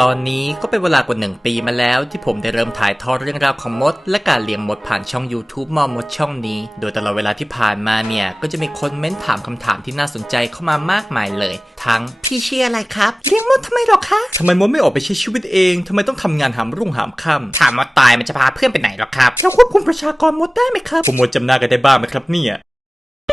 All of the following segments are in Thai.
ตอนนี้ก็เป็นเวลากว่าหนึ่งปีมาแล้วที่ผมได้เริ่มถ่ายทอดเรื่องราวของมด และการเลี้ยงมดผ่านช่อง YouTube มอมดช่องนี้ โดยตลอดเวลาที่ผ่านมาเนี่ย ก็จะมีคนเม้นถามคำถามที่น่าสนใจเข้ามามากมายเลย ทั้งพี่เชื่ออะไรครับ เลี้ยงมดทำไมหรอคะทำไมมดไม่ออกไปใช้ชีวิตเองทำไมต้องทำงานหามรุ่งหามค่ำถามมดตายมันจะพาเพื่อนไปไหนหรอครับแล้วควบคุมประชากรมดได้ไหมครับผมมดจำหน้ากันได้บ้างไหมครับเนี่ย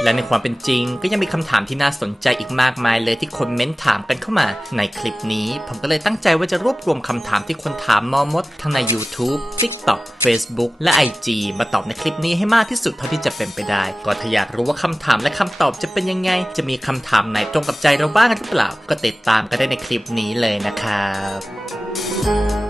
และในความเป็นจริงก็ยังมีคำถามที่น่าสนใจอีกมากมายเลยที่คนเม้นถามกันเข้ามา ในคลิปนี้ ผมก็เลยตั้งใจว่าจะรวบรวมคำถามที่คนถามมอมดทั้งใน YouTube TikTok Facebook และ IG มาตอบในคลิปนี้ให้มากที่สุดเท่าที่จะเป็นไปได้ ก็ถ้าอยากรู้ว่าคำถามและคำตอบจะเป็นยังไง จะมีคำถามไหนตรงกับใจเราบ้างหรือเปล่า ก็ติดตามกันได้ในคลิปนี้เลยนะครับ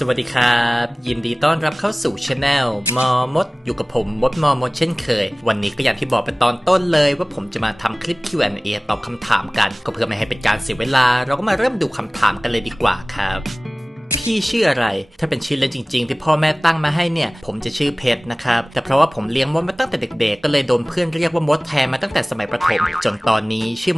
สวัสดีครับ ยินดีต้อนรับเข้าสู่ช anel มอมด อยู่กับผมมดมอมดเช่นเคย วันนี้ก็อย่างที่บอกไปตอนต้นเลยว่าผมจะมาทำคลิป Q&A ตอบคำถามกัน ก็เพื่อไม่ให้เป็นการเสียเวลา เราก็มาเริ่มดูคำถามกันเลยดีกว่าครับ พี่ชื่ออะไร ถ้าเป็นชื่อเล่นจริง ๆ ที่พ่อแม่ตั้งมาให้เนี่ย ผมจะชื่อเพชรนะครับ แต่เพราะว่าผมเลี้ยงมดมาตั้งแต่เด็ก ๆ ก็เลยโดนเพื่อนเรียกว่ามดแทนมาตั้งแต่สมัยประถม จนตอนนี้ชื่อ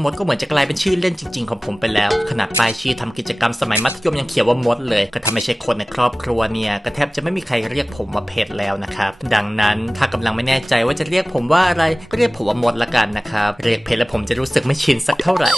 มดก็เหมือนจะกลายเป็นชื่อเล่นจริง ๆ ของผมไปแล้ว ขนาดป้ายชื่อทำกิจกรรมสมัยมัธยมยังเขียนว่ามดเลย ก็ทำไม่ใช่คนในครอบครัวเนี่ยก็แทบจะไม่มีใครเรียกผมว่าเพชรแล้วนะครับ ดังนั้นถ้ากำลังไม่แน่ใจว่าจะเรียกผมว่าอะไร ก็เรียกผมว่ามดละกันนะครับ เรียกเพชรแล้วผมจะรู้สึกไม่ชินสักเท่าไหร่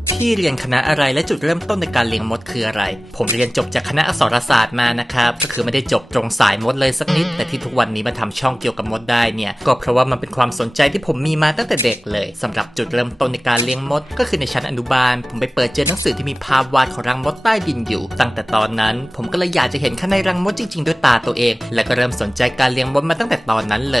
พี่เรียนคณะอะไรและจุดเริ่มต้นในการเลี้ยงมดคืออะไร ผมเรียนจบจากคณะอักษรศาสตร์มานะครับ ก็คือไม่ได้จบตรงสายมดเลยสักนิด แต่ที่ทุกวันนี้มาทำช่องเกี่ยวกับมดได้เนี่ย ก็เพราะว่ามันเป็นความสนใจที่ผมมีมาตั้งแต่เด็กเลยสำหรับจุดเริ่มต้นในการเลี้ยงมด ก็คือในชั้นอนุบาล ผมไปเปิดเจอหนังสือที่มีภาพวาดของรังมดใต้ดินอยู่ ตั้งแต่ตอนนั้น ผมก็เลยอยากจะเห็นข้างในรังมดจริง ๆ ด้วยตาตัวเอง และก็เริ่มสนใจการเลี้ยงมดมาตั้งแต่ตอนนั้นเล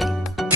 ย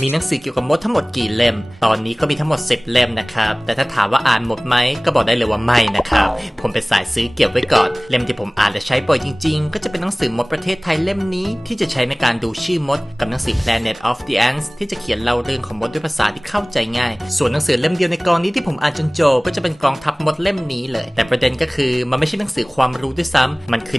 มีหนังสือเกี่ยวกับมดทั้งหมดกี่เล่ม ตอนนี้ก็มีทั้งหมด 10 เล่มนะครับ แต่ถ้าถามว่าอ่านหมดไหมก็บอกได้เลยว่าไม่นะครับ ผมเป็นสายซื้อเก็บไว้ก่อน เล่มที่ผมอ่านและใช้บ่อยจริง ๆ ก็จะเป็นหนังสือมดประเทศไทยเล่มนี้ ที่จะใช้ในการดูชื่อมด กับหนังสือ Planet of the Ants ที่จะเขียนเล่าเรื่องของมดด้วยภาษาที่เข้าใจง่าย ส่วนหนังสือเล่มเดียวในกองนี้ที่ผมอ่านจนจบก็จะเป็นกองทัพมดเล่มนี้เลย แต่ประเด็นก็คือมันไม่ใช่หนังสือความรู้ด้วยซ้ำมันคือ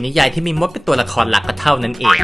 นิยายที่มีมดเป็นตัวละครหลักก็เท่านั้นเอง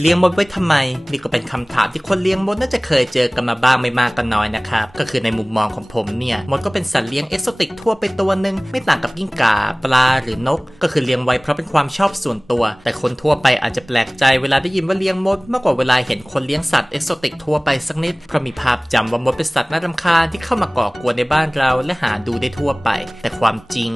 เลี้ยงมดไว้ทำไมนี่ก็เป็นคำถามที่คนเลี้ยงมดน่าจะเคยเจอกันมาบ้างไม่มากก็น้อยนะครับ ก็คือในมุมมองของผมเนี่ยมดก็เป็นสัตว์เลี้ยงเอกโซติกทั่วไปตัวหนึ่งไม่ต่างกับกิ้งก่าปลาหรือนก ก็คือเลี้ยงไว้เพราะเป็นความชอบส่วนตัว แต่คนทั่วไปอาจจะแปลกใจเวลาได้ยินว่าเลี้ยงมดมากกว่าเวลาเห็นคนเลี้ยงสัตว์เอกโซติกทั่วไปสักนิดเพราะมีภาพจำว่ามดเป็นสัตว์น่ารำคาญที่เข้ามาก่อกวนในบ้านเราและหาดูได้ทั่วไป แต่ความจริง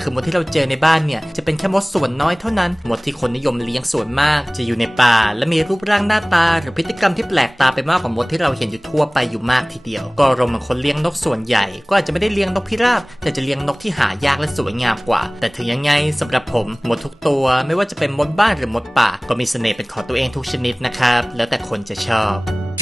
คือมดที่เราเจอในบ้านเนี่ยจะเป็นแค่มดส่วนน้อยเท่านั้นมดที่คนนิยมเลี้ยงส่วนมาก จะอยู่ในป่า และมีรูปร่างหน้าตา หรือพฤติกรรมที่แปลกตาไปมากกว่ามดที่เราเห็นอยู่ทั่วไปอยู่มากทีเดียว ก็รวมถึงคนเลี้ยงนกส่วนใหญ่ ก็อาจจะไม่ได้เลี้ยงนกพิราบ แต่จะเลี้ยงนกที่หายากและสวยงามกว่า แต่ถึงยังไงสำหรับผมมดทุกตัว ไม่ว่าจะเป็นมดบ้านหรือมดป่า ก็มีเสน่ห์เป็นของตัวเองทุกชนิดนะครับ แล้วแต่คนจะชอบ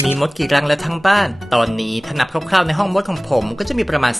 มีมดกี่รังและทั้งบ้าน ตอนนี้ถ้านับคร่าวๆในห้องมดของผม ก็จะมีประมาณ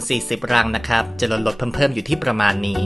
30-40 รังนะครับ จะลดลดๆเพิ่มๆอยู่ที่ประมาณนี้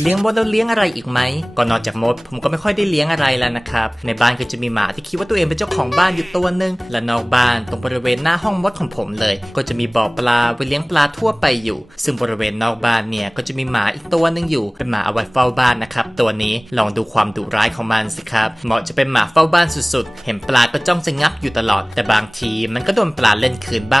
เลี้ยงมดแล้วเลี้ยงอะไรอีกไหมก็นอกจากมด ผมก็ไม่ค่อยได้เลี้ยงอะไรแล้วนะครับ ในบ้านก็จะมีหมาที่คิดว่าตัวเองเป็นเจ้าของบ้านอยู่ตัวหนึ่งและนอกบ้านตรงบริเวณหน้าห้องมดของผมเลย ก็จะมีบ่อปลาไว้เลี้ยงปลาทั่วไปอยู่ ซึ่งบริเวณนอกบ้านเนี่ยก็จะมีหมาอีกตัวหนึ่งอยู่ เป็นหมาเอาไว้เฝ้าบ้านนะครับตัวนี้ลองดูความดุร้ายของมันสิครับเหมาะจะเป็นหมาเฝ้าบ้านสุดๆ เห็นปลาก็จ้องจะงับอยู่ตลอด แต่บางทีมันก็โดนปลาเล่นคืนบ้า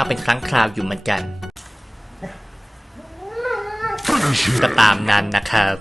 งเป็นครั้งคราวอยู่เหมือนกัน ก็ตามนั้นนะครับ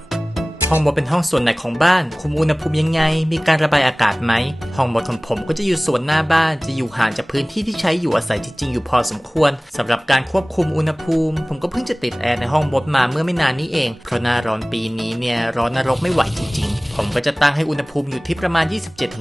ห้องมดเป็นห้องส่วนไหนของบ้าน คุมอุณหภูมิยังไง มีการระบายอากาศไหม ห้องมดของผมก็จะอยู่ส่วนหน้าบ้าน จะอยู่ห่างจากพื้นที่ที่ใช้อยู่อาศัยจริงๆ อยู่พอสมควรสำหรับการควบคุมอุณหภูมิ ผมก็เพิ่งจะติดแอร์ในห้องมดมาเมื่อไม่นานนี้เอง เพราะหน้าร้อนปีนี้เนี่ยร้อนนรกไม่ไหวจริงๆผมก็จะตั้งให้อุณหภูมิอยู่ที่ประมาณ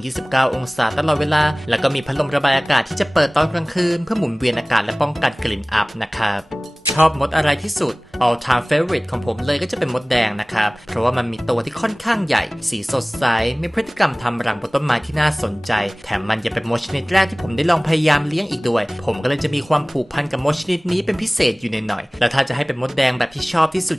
27-29 องศาตลอดเวลา แล้วก็มีพัดลมระบายอากาศที่จะเปิดตอนกลางคืน เพื่อหมุนเวียนอากาศและป้องกันกลิ่นอับนะครับ ชอบมดอะไรที่สุด all time favorite ของผมเลยก็จะเป็นมดแดงนะครับ เพราะว่ามันมีตัวที่ค่อนข้างใหญ่ สีสดใส มีพฤติกรรมทำรังบนต้นไม้ที่น่าสนใจ แถมมันยังเป็นมดชนิดแรกที่ผมได้ลองพยายามเลี้ยงอีกด้วย ผมก็เลยจะมีความผูกพันกับมดชนิดนี้เป็นพิเศษอยู่ในหน่อย แล้วถ้าจะให้เป็นมดแดงแบบที่ชอบที่สุด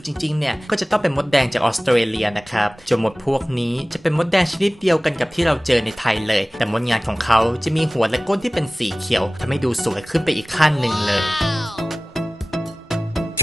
จริงๆ เนี่ย ก็จะต้องเป็นมดแดงจากออสเตรเลียนะครับจนมดพวกนี้จะเป็นมดแดงชนิดเดียวกันกับที่เราเจอในไทยเลย แต่มดงานของเขาจะมีหัวและก้นที่เป็นสีเขียวทำให้ดูสวยขึ้นไปอีกขั้นหนึ่งเลย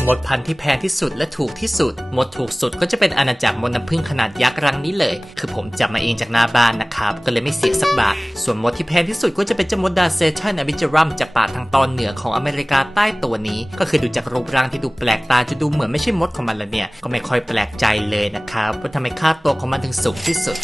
มดพันธุ์ที่แพงที่สุดและถูกที่สุด มดถูกสุดก็จะเป็นอาณาจักรมดน้ำผึ้งขนาดยักษ์รังนี้เลย คือผมจับมาเองจากหน้าบ้านนะครับ ก็เลยไม่เสียสักบาท ส่วนมดที่แพงที่สุดก็จะเป็นเจ้ามดดาเซชันอบิจรัมจากป่าทางตอนเหนือของอเมริกาใต้ตัวนี้ ก็คือดูจากรูปร่างที่ดูแปลกตาจะดูเหมือนไม่ใช่มดของมันล้วเนี่ย ก็ไม่ค่อยแปลกใจเลยนะครับว่าทำไมค่าตัวของมันถึงสูงที่สุด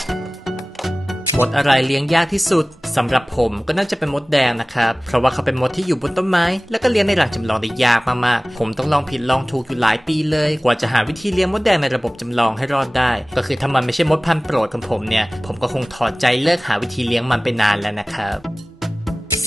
มดอะไรเลี้ยงยากที่สุดสำหรับผมก็น่าจะเป็นมดแดงนะครับ เพราะว่าเขาเป็นมดที่อยู่บนต้นไม้ แล้วก็เลี้ยงในหลังจำลองได้ยากมากๆ ผมต้องลองผิดลองถูกอยู่หลายปีเลย กว่าจะหาวิธีเลี้ยงมดแดงในระบบจำลองให้รอดได้ ก็คือถ้ามันไม่ใช่มดพันธุ์โปรดของผมเนี่ย ผมก็คงถอดใจเลิกหาวิธีเลี้ยงมันไปนานแล้วนะครับ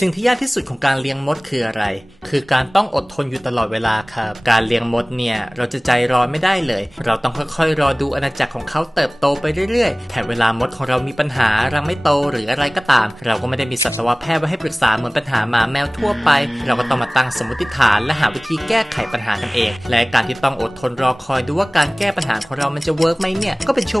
สิ่งที่ยากที่สุดของการเลี้ยงมดคืออะไร คือการต้องอดทนอยู่ตลอดเวลาครับ การเลี้ยงมดเนี่ยเราจะใจร้อนไม่ได้เลย เราต้องค่อยๆ รอดูอาณาจักรของเขาเติบโตไปเรื่อยๆแถมเวลามดของเรามีปัญหารังไม่โตหรืออะไรก็ตาม เราก็ไม่ได้มีสัตวแพทย์ไว้ให้ปรึกษาเหมือนปัญหาหมาแมวทั่วไป เราก็ต้องมาตั้งสมมติฐานและหาวิธีแก้ไขปัญหากันเอง และการที่ต้องอดทนรอคอยดูว่าการแก้ปัญหาของเรามันจะเวิร์กไหมเนี่ยก็เป็นช่ว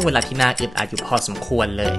งเวลาที่น่าอึดอัดอยู่พอสมควรเลย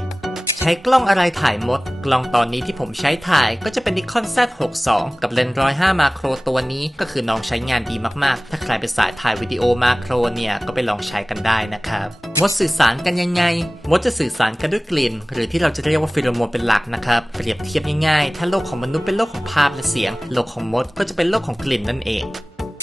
ใช้กล้องอะไรถ่ายมด กล้องตอนนี้ที่ผมใช้ถ่ายก็จะเป็น Nikon Z62 กับเลนส์105มาโครตัวนี้ก็คือน้องใช้งานดีมากๆ ถ้าใครเป็นสายถ่ายวิดีโอมาโครเนี่ยก็ไปลองใช้กันได้นะครับ มดสื่อสารกันยังไง มดจะสื่อสารกันด้วยกลิ่น หรือที่เราจะเรียกว่าฟิโรโมนเป็นหลักนะครับ เปรียบเทียบง่ายๆ ถ้าโลกของมนุษย์เป็นโลกของภาพและเสียง โลกของมดก็จะเป็นโลกของกลิ่นนั่นเอง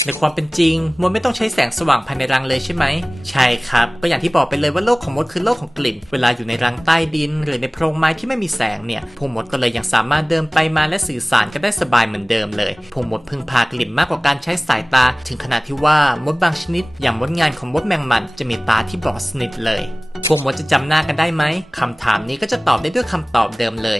ในความเป็นจริง มดไม่ต้องใช้แสงสว่างภายในรังเลยใช่ไหม ใช่ครับ ก็อย่างที่บอกไปเลยว่าโลกของมดคือโลกของกลิ่น เวลาอยู่ในรังใต้ดิน หรือในโพรงไม้ที่ไม่มีแสงเนี่ยพวกมดก็เลยยังสามารถเดินไปมาและสื่อสารกันได้สบายเหมือนเดิมเลยพวกมดพึ่งพากลิ่นมากกว่าการใช้สายตา ถึงขนาดที่ว่ามดบางชนิด อย่างมดงานของมดแมงมันจะมีตาที่บอดสนิทเลย พวกมดจะจำหน้ากันได้ไหมคำถามนี้ก็จะตอบได้ด้วยคำตอบเดิมเลย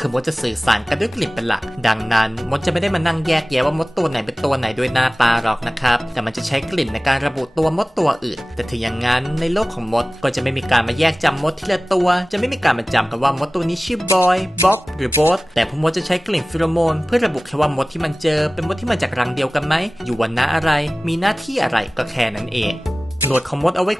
คือมดจะสื่อสารกันด้วยกลิ่นเป็นหลัก ดังนั้นมดจะไม่ได้มานั่งแยกแยะว่ามดตัวไหนเป็นตัวไหนด้วยหน้าตาหรอกนะครับ แต่มันจะใช้กลิ่นในการระบุตัวมดตัวอื่น แต่ถึงอย่างนั้นในโลกของมดก็จะไม่มีการมาแยกจำมดทีละตัว จะไม่มีการมาจำกันว่ามดตัวนี้ชื่อบอยบ็อกหรือโบสแต่พวกมดจะใช้กลิ่นฟิโรโมน เพื่อระบุแค่ว่ามดที่มันเจอเป็นมดที่มาจากรังเดียวกันไหมอยู่วันณะอะไร มีหน้าที่อะไรก็แค่นั้นเอง หนวดของมดเอาไว้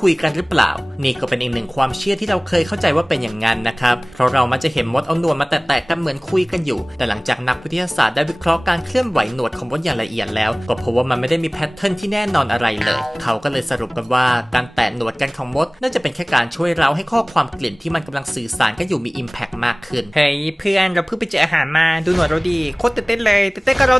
คุยกันหรือเปล่า นี่ก็เป็นอีกหนึ่งความเชื่อที่เราเคยเข้าใจว่าเป็นอย่างนั้นนะครับ เพราะเรามักจะเห็นมดเอาหนวดมาแตะๆกันเหมือนคุยกันอยู่ แต่หลังจากนักวิทยาศาสตร์ได้วิเคราะห์การเคลื่อนไหวหนวดของมดอย่างละเอียดแล้ว ก็พบว่ามันไม่ได้มีแพทเทิร์นที่แน่นอนอะไรเลย เขาก็เลยสรุปกันว่าการแตะหนวดกันของมด น่าจะเป็นแค่การช่วยเราให้ข้อความกลิ่นที่มันกำลังสื่อสารกันอยู่มีอิมแพกมากขึ้น เฮ้ยเพื่อนเราเพิ่งไปเจออาหารมาดูหนวดเราดีโคตรเต้นๆเลยเต้นๆกับเรา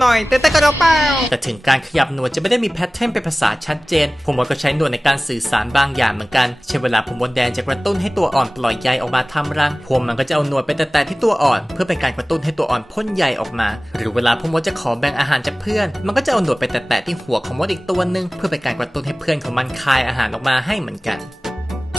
หน่อยเต้นๆกับเราเปล่าแต่ถึงการขยับหนวดจะไม่ได้มีแพทเทิร์นเป็นภาษาชัดเจนผมว่าก็ใช้หนวดในการสื่อสารบางอย่างเหมือนกันเช่นเวลาผมบนแดงจะกระตุ้นให้ตัวอ่อนปล่อยใยออกมาทำรังพวงมันก็จะเอาหนวดไปแตะๆที่ตัวอ่อน เพื่อเป็นการกระตุ้นให้ตัวอ่อนพ่นใยออกมา หรือเวลาพวกมดจะขอแบ่งอาหารจากเพื่อน มันก็จะเอาหนวดไปแตะๆที่หัวของมดอีกตัวหนึ่งเพื่อเป็นการกระตุ้นให้เพื่อนของมันคายอาหารออกมาให้เหมือนกัน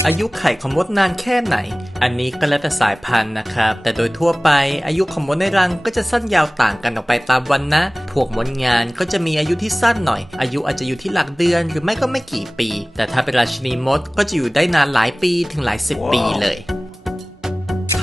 อายุไข่ของมดนานแค่ไหน อันนี้ก็แล้วแต่สายพันธุ์นะครับ แต่โดยทั่วไปอายุของมดในรังก็จะสั้นยาวต่างกันออกไปตามวันนะ พวกมดงานก็จะมีอายุที่สั้นหน่อย อายุอาจจะอยู่ที่หลักเดือนหรือไม่ก็ไม่กี่ปี แต่ถ้าเป็นราชินีมดก็จะอยู่ได้นานหลายปีถึงหลายสิบปีเลย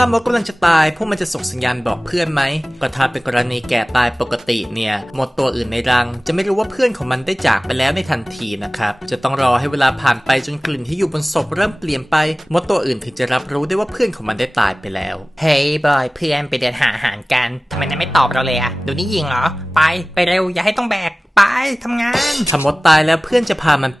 ถ้ามดกำลังจะตาย พวกมันจะส่งสัญญาณบอกเพื่อนไหมก็ถ้าเป็นกรณีแก่ตายปกติเนี่ยมดตัวอื่นในรัง จะไม่รู้ว่าเพื่อนของมันได้จากไปแล้วในทันทีนะครับ จะต้องรอให้เวลาผ่านไปจนกลิ่นที่อยู่บนศพเริ่มเปลี่ยนไป มดตัวอื่นถึงจะรับรู้ได้ว่าเพื่อนของมันได้ตายไปแล้ว เฮ้ยบอยเพื่อนไปเดินหาอาหารกันทำไมนายไม่ตอบเราเลยอะดูนี่ยิงเหรอ ไปไปเร็วอย่าให้ต้องแบก ไปทำงาน ถ้ามดตายแล้วเพื่อนจะพามันไ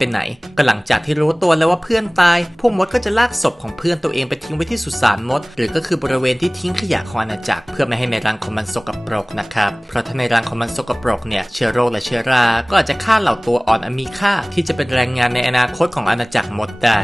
ปไหน ก็หลังจากที่รู้ตัวแล้วว่าเพื่อนตาย พวกมดก็จะลากศพของเพื่อนตัวเองไปทิ้งไว้ที่สุสานมด หรือก็คือบริเวณที่ทิ้งขยะของอาณาจักรเพื่อไม่ให้ในรังของมันสกปรกนะครับ เพราะถ้าในรังของมันสกปรกเนี่ยเชื้อโรคและเชื้อรา ก็อาจจะฆ่าเหล่าตัวอ่อนอันมีค่าที่จะเป็นแรงงานในอนาคตของอาณาจักรมดได้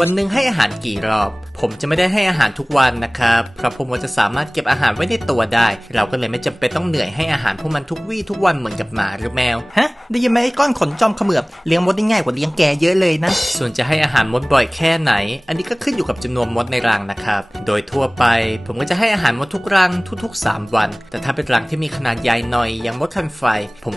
วันหนึ่งให้อาหารกี่รอบ ผมจะไม่ได้ให้อาหารทุกวันนะครับเพราะพวกมันจะสามารถเก็บอาหารไว้ในตัวได้ เราก็เลยไม่จำเป็นต้องเหนื่อยให้อาหารพวกมันทุกวี่ทุกวันเหมือนกับหมาหรือแมว ฮะได้ยินไหมไอ้ก้อนขนจอมเขมือบเลี้ยงมดได้ง่ายกว่าเลี้ยงแกเยอะเลยนะ ส่วนจะให้อาหารมดบ่อยแค่ไหน อันนี้ก็ขึ้นอยู่กับจำนวนมดในรังนะครับ โดยทั่วไป ผมก็จะให้อาหารมดทุกรังทุกๆ 3 วัน แต่ถ้าเป็นรังที่มีขนาดใหญ่หน่อยอย่างมดคันไฟ ผม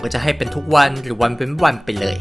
ก็จะให้เป็นทุกวันหรือวันเป็นวันไปเลย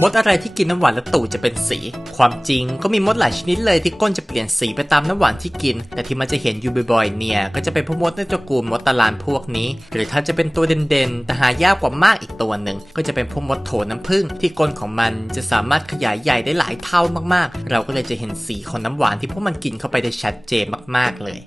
มดอะไรที่กินน้ำหวานแล้วตูดจะเป็นสี ความจริงก็มีมดหลายชนิดเลยที่ก้นจะเปลี่ยนสีไปตามน้ำหวานที่กิน แต่ที่มันจะเห็นอยู่บ่อยๆเนี่ย ก็จะเป็นพวกมดในตระกูลมดตะลานพวกนี้ หรือถ้าจะเป็นตัวเด่นๆแต่หายากกว่ามากอีกตัวหนึ่ง ก็จะเป็นพวกมดโถน้ำผึ้งที่ก้นของมันจะสามารถขยายใหญ่ได้หลายเท่ามากๆ เราก็เลยจะเห็นสีของน้ำหวานที่พวกมันกินเข้าไปได้ชัดเจนมากๆเลย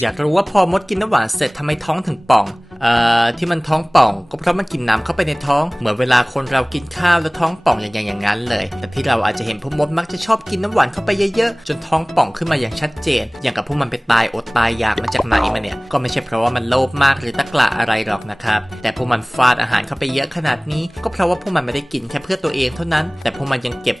อยากรู้ว่าพอมดกินน้ำหวานเสร็จทำไมท้องถึงป่อง เอ่อที่มันท้องป่องก็เพราะมันกินน้ำเข้าไปในท้อง เหมือนเวลาคนเรากินข้าวแล้วท้องป่องอย่างอย่างนั้นเลย แต่ที่เราอาจจะเห็นพวกมดมักจะชอบกินน้ำหวานเข้าไปเยอะๆ จนท้องป่องขึ้นมาอย่างชัดเจน อย่างกับพวกมันไปตายอดตายอยากมาจากไหนมาเนี่ย ก็ไม่ใช่เพราะว่ามันโลภมากหรือตะกละอะไรหรอกนะครับ แต่พวกมันฟาดอาหารเข้าไปเยอะขนาดนี้ ก็เพราะว่าพวกมันไม่ได้กินแค่เพื่อตัวเองเท่านั้น แต่พวกมันยังเก็บไ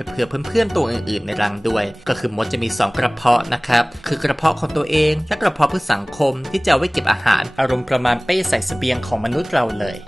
ปเผื่อเพื่อนๆตัวอื่นๆในรังด้วย ก็คือมดจะมีสองกระเพาะนะครับ คือกระเพาะของตัวเองและกระเพาะเพื่อสังคมที่จะเอาไว้เก็บอาหาร อารมณ์ประมาณเป้ใส่เสบียงของมนุษย์เราเลย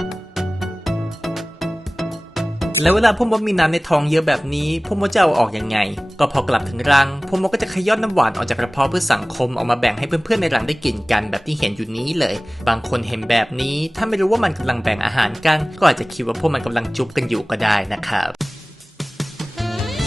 แล้วเวลาพวกมดมีน้ำในท้องเยอะแบบนี้ พวกมดจะเอาออกยังไง ก็พอกลับถึงรัง พวกมดก็จะขย้อนน้ำหวานออกจากกระเพาะเพื่อสังคมออกมาแบ่งให้เพื่อนๆในรังได้กินกันแบบที่เห็นอยู่นี้เลย บางคนเห็นแบบนี้ ถ้าไม่รู้ว่ามันกำลังแบ่งอาหารกัน ก็อาจจะคิดว่าพวกมันกำลังจุบกันอยู่ก็ได้นะครับ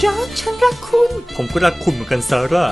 จอร์จฉันรักคุณ ผมก็รักคุณเหมือนกันซาร่า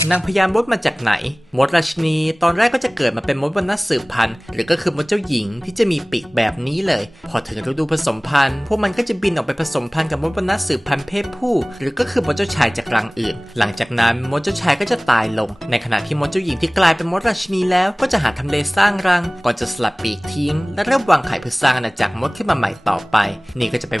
นางพญามดมาจากไหน มดราชินีตอนแรกก็จะเกิดมาเป็นมดวันนัสืบพันธุ์หรือก็คือมดเจ้าหญิงที่จะมีปีกแบบนี้เลย พอถึงฤดูผสมพันธุ์ พวกมันก็จะบินออกไปผสมพันธุ์กับมดวันนัสืบพันธุ์เพศผู้ หรือก็คือมดเจ้าชายจากรังอื่น หลังจากนั้นมดเจ้าชายก็จะตายลง ในขณะที่มดเจ้าหญิงที่กลายเป็นมดราชินีแล้วก็จะหาทำเลสร้างรัง ก่อนจะสลัดปีกทิ้ง และเริ่มวางไข่เพื่อสร้างอาณาจักรมดขึ้นมาใหม่ต่อไป นี่ก็จะเป็น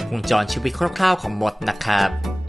วงจรชีวิตคร่าวๆของมดนะครับ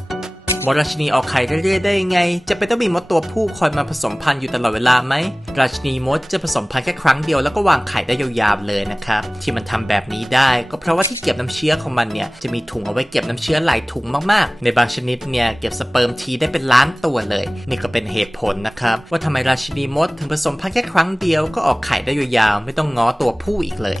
มดราชินีออกไข่เรื่อยๆได้ยังไง จะเป็นต้องมีมดตัวผู้คอยมาผสมพันธุ์อยู่ตลอดเวลาไหม ราชินีมดจะผสมพันธุ์แค่ครั้งเดียวแล้วก็วางไข่ได้ยาวๆเลยนะครับ ที่มันทำแบบนี้ได้ก็เพราะว่าที่เก็บน้ำเชื้อของมันเนี่ยจะมีถุงเอาไว้เก็บน้ำเชื้อหลายถุงมากๆ ในบางชนิดเนี่ยเก็บสเปิร์มทีได้เป็นล้านตัวเลย นี่ก็เป็นเหตุผลนะครับว่าทำไมราชินีมดถึงผสมพันธุ์แค่ครั้งเดียวก็ออกไข่ได้ยาวๆไม่ต้องง้อตัวผู้อีกเลย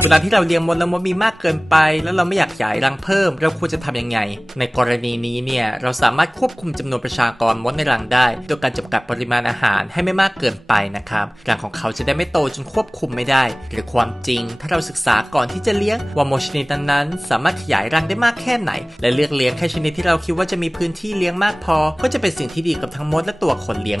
เวลาที่เราเลี้ยงมดแล้วมดมีมากเกินไป แล้วเราไม่อยากขยายรังเพิ่ม เราควรจะทำยังไง ในกรณีนี้เนี่ยเราสามารถควบคุมจำนวนประชากรมดในรังได้โดยการจำกัดปริมาณอาหารให้ไม่มากเกินไปนะครับรังของเขาจะได้ไม่โตจนควบคุมไม่ได้ หรือความจริง ถ้าเราศึกษาก่อนที่จะเลี้ยงว่ามดชนิดนั้นๆสามารถขยายรังได้มากแค่ไหน และเลือกเลี้ยงแค่ชนิดที่เราคิดว่าจะมีพื้นที่เลี้ยงมากพอ ก็จะเป็นสิ่งที่ดีกับทั้งมดและตัวคนเลี้ยง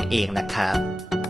เองนะครับ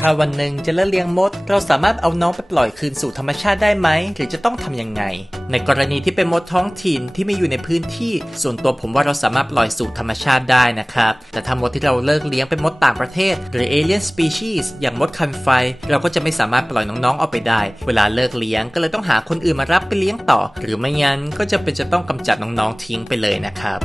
ถ้าวันหนึ่งจะเลิกเลี้ยงมด เราสามารถเอาน้องไปปล่อยคืนสู่ธรรมชาติได้ไหม หรือจะต้องทำยังไง ในกรณีที่เป็นมดท้องถิ่นที่ไม่อยู่ในพื้นที่ ส่วนตัวผมว่าเราสามารถปล่อยสู่ธรรมชาติได้นะครับ แต่ถ้ามดที่เราเลิกเลี้ยงเป็นมดต่างประเทศ หรือ alien species อย่างมดคันไฟ เราก็จะไม่สามารถปล่อยน้องๆออกไปได้ เวลาเลิกเลี้ยงก็เลยต้องหาคนอื่นมารับไปเลี้ยงต่อ หรือไม่งั้นก็จะเป็นจะต้องกำจัดน้องๆทิ้งไปเลยนะครับ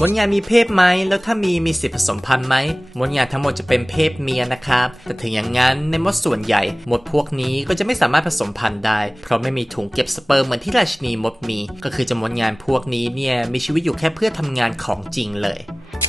มดงานมีเพศไหม แล้วถ้ามีมีสิทธิผสมพันธุ์ไหมมดงานทั้งหมดจะเป็นเพศเมียนะครับ แต่ถึงอย่างนั้นในมดส่วนใหญ่มดพวกนี้ก็จะไม่สามารถผสมพันธุ์ได้ เพราะไม่มีถุงเก็บสเปิร์มเหมือนที่ราชินีมดมี ก็คือจำนวนงานพวกนี้เนี่ยมีชีวิตอยู่แค่เพื่อทำงานของจริงเลย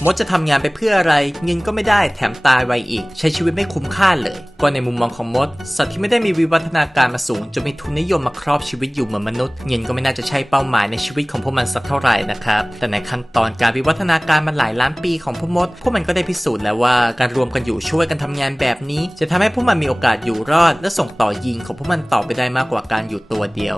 มดจะทำงานไปเพื่ออะไร เงินก็ไม่ได้แถมตายไวอีก ใช้ชีวิตไม่คุ้มค่าเลย ก็ในมุมมองของมด สัตว์ที่ไม่ได้มีวิวัฒนาการมาสูงจนมีทุนนิยมมาครอบชีวิตอยู่เหมือนมนุษย์ เงินก็ไม่น่าจะใช่เป้าหมายในชีวิตของพวกมันสักเท่าไหร่นะครับแต่ในขั้นตอนการวิวัฒนาการมาหลายล้านปีของพวกมด พวกมันก็ได้พิสูจน์แล้วว่าการรวมกันอยู่ช่วยกันทำงานแบบนี้ จะทำให้พวกมันมีโอกาสอยู่รอด และส่งต่อยีนของพวกมันต่อไปได้มากกว่าการอยู่ตัวเดียว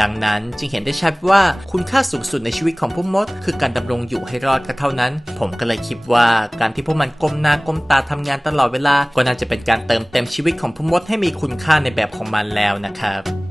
ดังนั้นจึงเห็นได้ชัดว่าคุณค่าสูงสุดในชีวิตของพวกมด คือการดำรงอยู่ให้รอดก็เท่านั้น ผมก็เลยคิดว่าการที่พวกมันก้มหน้าก้มตาทำงานตลอดเวลา ก็น่าจะเป็นการเติมเต็มชีวิตของพวกมดให้มีคุณค่าในแบบของมันแล้วนะครับ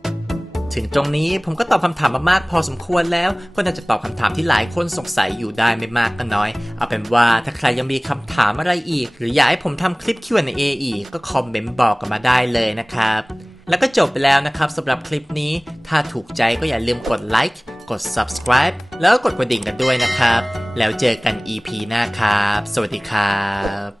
ถึงตรงนี้ผมก็ตอบคำถามมามากพอสมควรแล้ว ก็น่าจะตอบคำถามที่หลายคนสงสัยอยู่ได้ไม่มากก็น้อย เอาเป็นว่าถ้าใครยังมีคำถามอะไรอีก หรืออยากให้ผมทำคลิป Q&A อีกก็คอมเมนต์บอกกันมาได้เลยนะครับแล้วก็จบไปแล้วนะครับสำหรับคลิปนี้ ถ้าถูกใจก็อย่าลืมกดไลค์กด subscribe แล้วก็กดกระดิ่งกันด้วยนะครับ แล้วเจอกัน EP หน้าครับ สวัสดีครับ